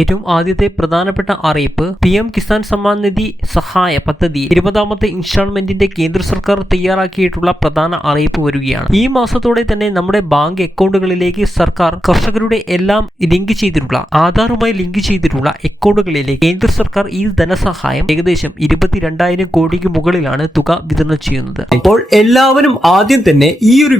ഏറ്റവും ആദ്യത്തെ പ്രധാനപ്പെട്ട അറിയിപ്പ് പി എം കിസാൻ സമ്മാൻ നിധി സഹായ പദ്ധതി. ഇരുപതാമത്തെ ഇൻസ്റ്റാൾമെന്റിന്റെ കേന്ദ്ര സർക്കാർ തയ്യാറാക്കിയിട്ടുള്ള പ്രധാന അറിയിപ്പ് വരികയാണ്. ഈ മാസത്തോടെ തന്നെ നമ്മുടെ ബാങ്ക് അക്കൗണ്ടുകളിലേക്ക് സർക്കാർ കർഷകരുടെ എല്ലാം ലിങ്ക് ചെയ്തിട്ടുള്ള ആധാറുമായി ലിങ്ക് ചെയ്തിട്ടുള്ള അക്കൗണ്ടുകളിലേക്ക് കേന്ദ്ര സർക്കാർ ഈ ധനസഹായം ഏകദേശം ഇരുപത്തിരണ്ടായിരം കോടിക്ക് മുകളിലാണ് തുക വിതരണം ചെയ്യുന്നത്. അപ്പോൾ എല്ലാവരും ആദ്യം തന്നെ ഈ ഒരു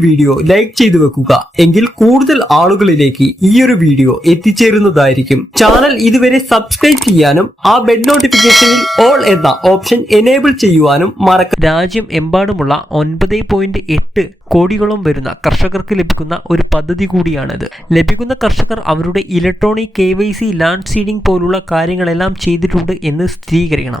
വീഡിയോ ലൈക്ക് ചെയ്തു വെക്കുക. എങ്കിൽ കൂടുതൽ ആളുകളിലേക്ക് ഈ ഒരു വീഡിയോ എത്തിച്ചേരുന്നതായിരിക്കും. ചാനൽ ഇതുവരെ സബ്സ്ക്രൈബ് ചെയ്യാനും ആ ബെഡ് നോട്ടിഫിക്കേഷനിൽ ഓൾ എന്ന ഓപ്ഷൻ എനേബിൾ ചെയ്യുവാനും മറക്ക രാജ്യം എമ്പാടുമുള്ള ഒൻപത് പോയിന്റ് എട്ട് കോടികളും വരുന്ന കർഷകർക്ക് ലഭിക്കുന്ന ഒരു പദ്ധതി കൂടിയാണിത്. ലഭിക്കുന്ന കർഷകർ അവരുടെ electronic K Y C land seeding പോലുള്ള കാര്യങ്ങളെല്ലാം ചെയ്തിട്ടുണ്ട് എന്ന് സ്ഥിരീകരിക്കണം.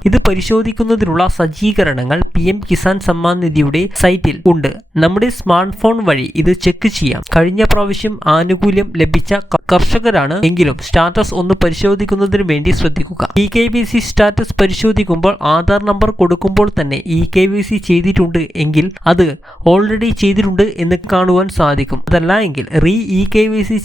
ഇത് പരിശോധിക്കുന്നതിനുള്ള സജ്ജീകരണങ്ങൾ പി എം കിസാൻ സമ്മാൻ നിധിയുടെ സൈറ്റിൽ ഉണ്ട്. നമ്മുടെ സ്മാർട്ട് ഫോൺ വഴി ഇത് ചെക്ക് ചെയ്യാം. കഴിഞ്ഞ പ്രാവശ്യം ആനുകൂല്യം ലഭിച്ച കർഷകരാണ് എങ്കിലും സ്റ്റാറ്റസ് ഒന്ന് പരിശോധിക്കുന്നതിന് വേണ്ടി ശ്രദ്ധിക്കുക. E K V C status പരിശോധിക്കുമ്പോൾ ആധാർ നമ്പർ കൊടുക്കുമ്പോൾ തന്നെ ഇ കെ വി സി ചെയ്തിട്ടുണ്ട് എങ്കിൽ അത് ഓൾറെഡി ചെയ്തിട്ടുണ്ട് എന്ന് കാണുവാൻ സാധിക്കും. അതല്ല എങ്കിൽ re e K V C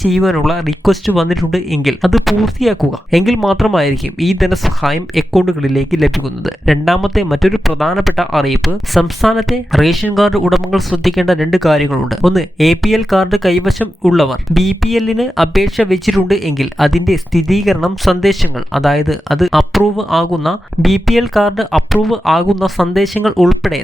ചെയ്യുവാനുള്ള റിക്വസ്റ്റ് വന്നിട്ടുണ്ട് എങ്കിൽ അത് പൂർത്തിയാക്കുക. എങ്കിൽ മാത്രമായിരിക്കും ഈ ധനസഹായം അക്കൗണ്ടുകളിലേക്ക് ലഭിക്കുന്നത്. രണ്ടാമത്തെ മറ്റൊരു പ്രധാനപ്പെട്ട അറിയിപ്പ് സംസ്ഥാനത്തെ റേഷൻ കാർഡ് ഉടമകൾ ശ്രദ്ധിക്കേണ്ട രണ്ട് കാര്യങ്ങളുണ്ട്. ഒന്ന് എ പി എൽ കാർഡ് കൈവശം ഉള്ളവർ. ബി പി എല്ലിന് അപേക്ഷ വെച്ചിട്ടുണ്ട് എങ്കിൽ അതിന്റെ സ്ഥിരീകരണം സന്ദേശങ്ങൾ അതായത് അത് അപ്രൂവ് ആകുന്ന B P L card approve ആകുന്ന സന്ദേശങ്ങൾ ഉൾപ്പെടെ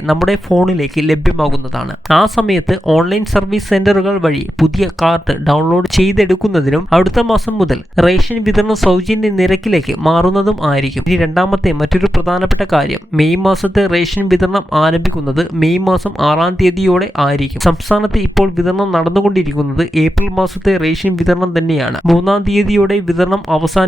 നമ്മുടെ ഫോണിലേക്ക് ലഭ്യമാകുന്നതാണ്. ആ സമയത്ത് ഓൺലൈൻ സർവീസ് സെന്ററുകൾ വഴി പുതിയ കാർഡ് ഡൗൺലോഡ് ചെയ്തെടുക്കുന്നതിനും അടുത്ത മാസം മുതൽ റേഷൻ വിതരണം സൗജന്യ നിരക്കിലേക്ക് മാറുന്നതും ആയിരിക്കും. ഇനി രണ്ടാമത്തെ മറ്റൊരു പ്രധാനപ്പെട്ട കാര്യം മെയ് മാസത്തെ റേഷൻ വിതരണം ആരംഭിക്കുന്നത് മെയ് മാസം ആറാം തീയതിയോടെ ആയിരിക്കും. സംസ്ഥാനത്ത് ഇപ്പോൾ വിതരണം നടന്നുകൊണ്ടിരിക്കുന്നത് ഏപ്രിൽ മാസത്തെ റേഷൻ വിതരണം തന്നെയാണ്. മൂന്നാം തീയതിയോടെ വിതരണം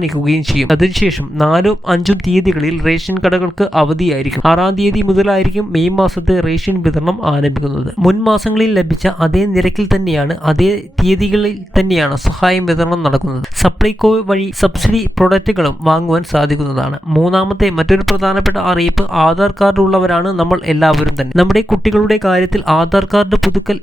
അവസാനിക്കുകയും ചെയ്യും. അതിനുശേഷം നാലും അഞ്ചും തീയതികളിൽ റേഷൻ കടകൾക്ക് അവധിയായിരിക്കും. ആറാം തീയതി മുതലായിരിക്കും മെയ് മാസത്തെ റേഷൻ വിതരണം ആരംഭിക്കുന്നത്. മുൻ മാസങ്ങളിൽ ലഭിച്ച അതേ നിരക്കിൽ തന്നെയാണ് അതേ തീയതികളിൽ തന്നെയാണ് സഹായം വിതരണം നടക്കുന്നത്. സപ്ലൈകോ വഴി സബ്സിഡി പ്രൊഡക്റ്റുകളും വാങ്ങുവാൻ സാധിക്കുന്നതാണ്. മൂന്നാമത്തെ മറ്റൊരു പ്രധാനപ്പെട്ട അറിയിപ്പ് ആധാർ കാർഡ് ഉള്ളവരാണ് നമ്മൾ എല്ലാവരും തന്നെ. നമ്മുടെ കുട്ടികളുടെ കാര്യത്തിൽ ആധാർ കാർഡ് പുതുക്കൽ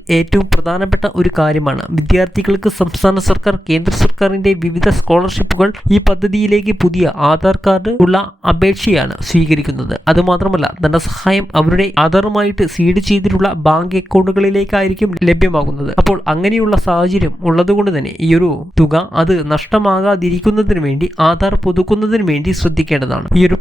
ഏറ്റവും പ്രധാനപ്പെട്ട ഒരു കാര്യമാണ്. വിദ്യാർത്ഥികൾക്ക് സംസ്ഥാന സർക്കാർ കേന്ദ്ര സർക്കാരിന്റെ വിവിധ സ്കോളർഷിപ്പുകൾ ഈ പദ്ധതിയിലേക്ക് പുതിയ ആധാർ കാർഡ് ഉള്ള അപേക്ഷയാണ് സ്വീകരിക്കുന്നത്. അതുമാത്രമല്ല ധനസഹായം അവരുടെ ആധാറുമായിട്ട് സീഡ് ചെയ്തിട്ടുള്ള ബാങ്ക് അക്കൗണ്ടുകളിലേക്കായിരിക്കും ലഭ്യമാകുന്നത്. അപ്പോൾ അങ്ങനെയുള്ള സാഹചര്യം ഉള്ളതുകൊണ്ട് തന്നെ ഈ ഒരു തുക അത് നഷ്ടമാകാതിരിക്കുന്നതിന് വേണ്ടി ആധാർ പുതുക്കുന്നതിന് വേണ്ടി ശ്രദ്ധിക്കേണ്ടതാണ്. ഈ ഒരു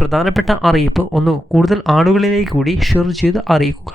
പ്രധാനപ്പെട്ട അറിയിപ്പ് ഒന്ന് കൂടുതൽ ആളുകളിലേക്ക് കൂടി ഷെയർ ചെയ്ത് അറിയിക്കുക.